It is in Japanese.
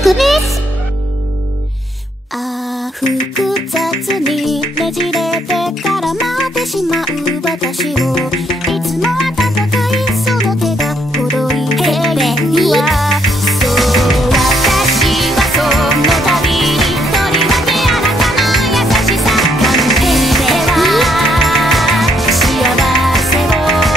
あです。あ複雑に